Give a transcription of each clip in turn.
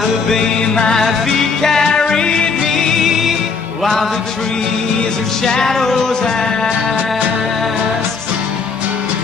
the beam my feet carried me, while the trees and shadows ask,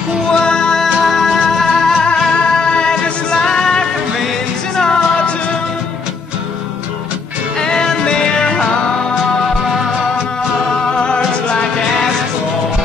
Why this life remains in autumn, and their hearts like asphalt?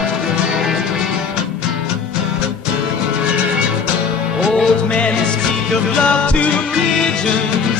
Old men speak of love to pigeons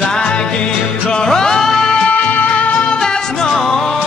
dragons are all that's known.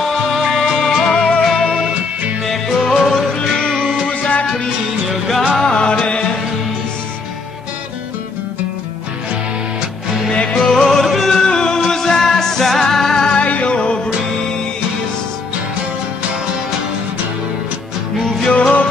Blues, clean your gardens. Neck Road blues, sigh your breeze. Move your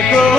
Neck Road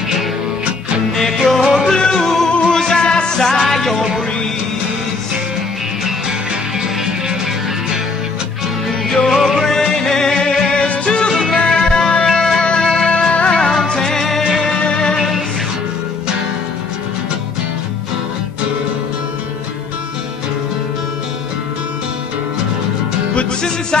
Since I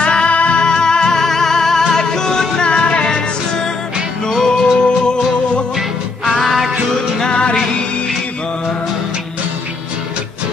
could not answer, no, I could not even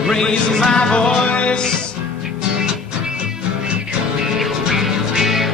raise my voice.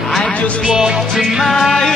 I just walked a mile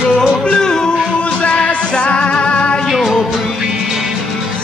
your blues as sigh. your breeze.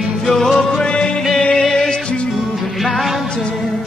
Move your greatness to the mountain.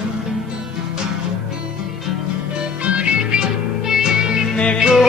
Neck Road